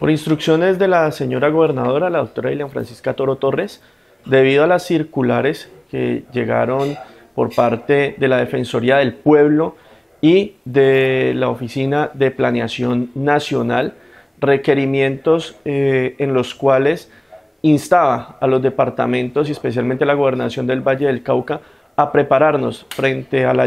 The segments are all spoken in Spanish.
Por instrucciones de la señora gobernadora, la doctora Ilian Francisca Toro Torres, debido a las circulares que llegaron por parte de la Defensoría del Pueblo y de la Oficina de Planeación Nacional, requerimientos eh, en los cuales instaba a los departamentos y especialmente a la gobernación del Valle del Cauca a prepararnos frente a la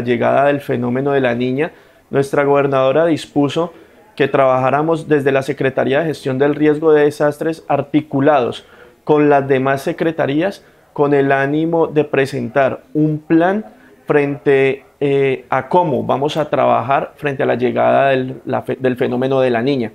llegada del fenómeno de la niña. Nuestra gobernadora dispuso que trabajáramos desde la Secretaría de Gestión del Riesgo de Desastres articulados con las demás secretarías con el ánimo de presentar un plan frente eh, a cómo vamos a trabajar frente a la llegada del, del fenómeno de la niña.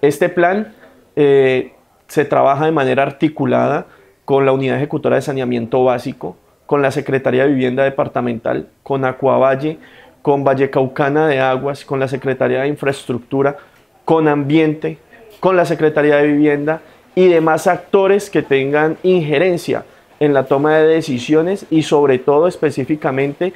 Este plan eh, se trabaja de manera articulada con la Unidad Ejecutora de Saneamiento Básico, con la Secretaría de Vivienda Departamental, con Acuavalle, con Vallecaucana de Aguas, con la Secretaría de Infraestructura, con Ambiente, con la Secretaría de Vivienda y demás actores que tengan injerencia en la toma de decisiones y sobre todo específicamente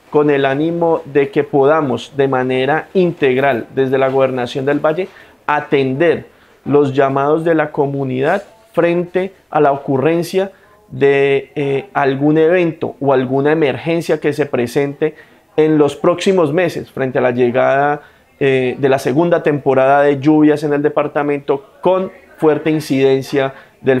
con el ánimo de que podamos de manera integral desde la gobernación del Valle atender los llamados de la comunidad frente a la ocurrencia de eh, algún evento o alguna emergencia que se presente en los próximos meses frente a la llegada eh, de la segunda temporada de lluvias en el departamento con fuerte incidencia del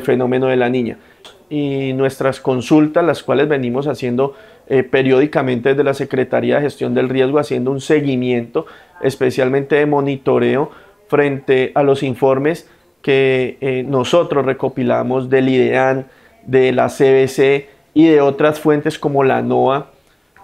fenómeno de la niña. Y nuestras consultas, las cuales venimos haciendo eh, periódicamente desde la Secretaría de Gestión del Riesgo, haciendo un seguimiento, especialmente de monitoreo, frente a los informes que eh, nosotros recopilamos del IDEAN, de la CBC y de otras fuentes como la NOAA,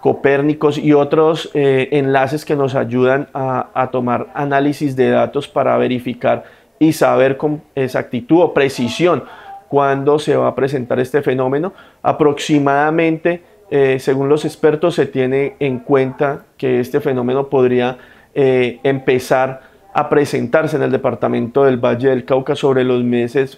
Copérnicos y otros eh, enlaces que nos ayudan a, tomar análisis de datos para verificar y saber con exactitud o precisión cuándo se va a presentar este fenómeno. Aproximadamente, eh, según los expertos, se tiene en cuenta que este fenómeno podría empezar a presentarse en el departamento del Valle del Cauca sobre los meses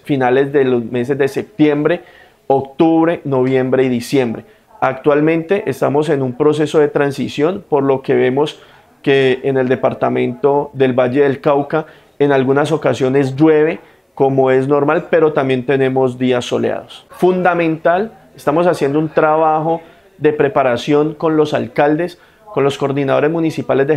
finales de los meses de septiembre, octubre, noviembre y diciembre. Actualmente estamos en un proceso de transición, por lo que vemos que en el departamento del Valle del Cauca en algunas ocasiones llueve, como es normal, pero también tenemos días soleados. Fundamental, estamos haciendo un trabajo de preparación con los alcaldes, con los coordinadores municipales de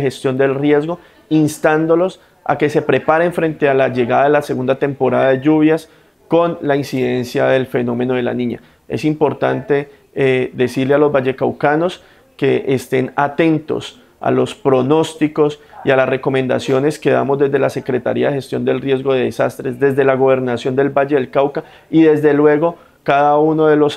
gestión del riesgo, instándolos a que se preparen frente a la llegada de la segunda temporada de lluvias con la incidencia del fenómeno de la niña. Es importante eh, decirle a los vallecaucanos que estén atentos a los pronósticos y a las recomendaciones que damos desde la Secretaría de Gestión del Riesgo de Desastres, desde la Gobernación del Valle del Cauca y desde luego cada uno de los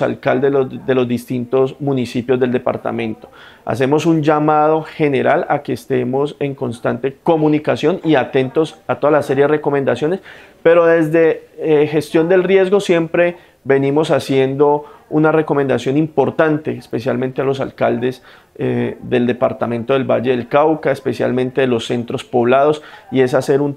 alcaldes de los, distintos municipios del departamento. Hacemos un llamado general a que estemos en constante comunicación y atentos a toda la serie de recomendaciones, pero desde eh, gestión del riesgo siempre venimos haciendo una recomendación importante, especialmente a los alcaldes eh, del departamento del Valle del Cauca, especialmente de los centros poblados, y es hacer un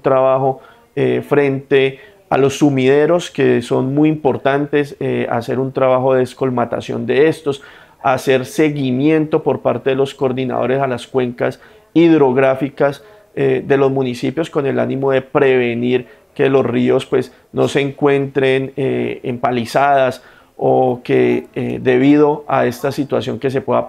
trabajo eh, frente a los sumideros que son muy importantes, eh, hacer un trabajo de escolmatación de estos, hacer seguimiento por parte de los coordinadores a las cuencas hidrográficas de los municipios con el ánimo de prevenir que los ríos pues no se encuentren eh, empalizadas o que debido a esta situación que se pueda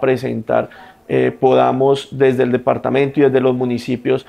presentar podamos desde el departamento y desde los municipios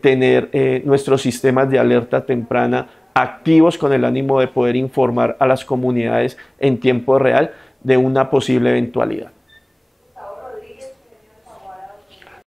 tener nuestros sistemas de alerta temprana activos con el ánimo de poder informar a las comunidades en tiempo real de una posible eventualidad.